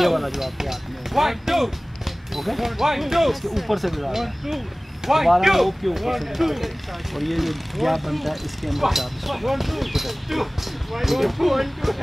ये वाला जो आपके हाथ में ओके इसके ऊपर से गुजारना दोबारा के ऊपर से और ये जो गैप बनता है इसके अंदर आप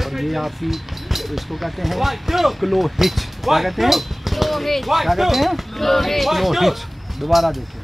और ये आपकी इसको कहते हैं क्लो हिच क्या कहते हैं? क्या कहते हैं? क्लो हिच दोबारा देखिए।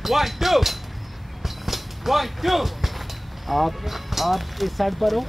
आप आप इस साइड पर हो।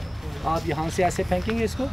आप यहाँ से ऐसे फेंकेंगे इसको।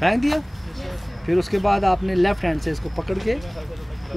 फेंक दिया? फिर उसके बाद आपने लेफ़्ट हैंड से इसको पकड़ के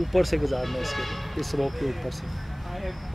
ऊपर से गुजारना है इसके इस रोप के ऊपर से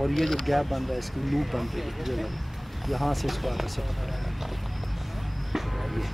और ये जो गैप बन रहा है इसकी लूप बन रही है। यहाँ से इसको आगे से पकड़ना है। ये-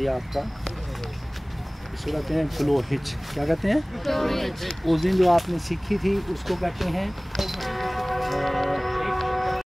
ये आपका इसको कहते हैं ग्लो हिच क्या कहते हैं उस दिन जो आपने सीखी थी उसको कहते हैं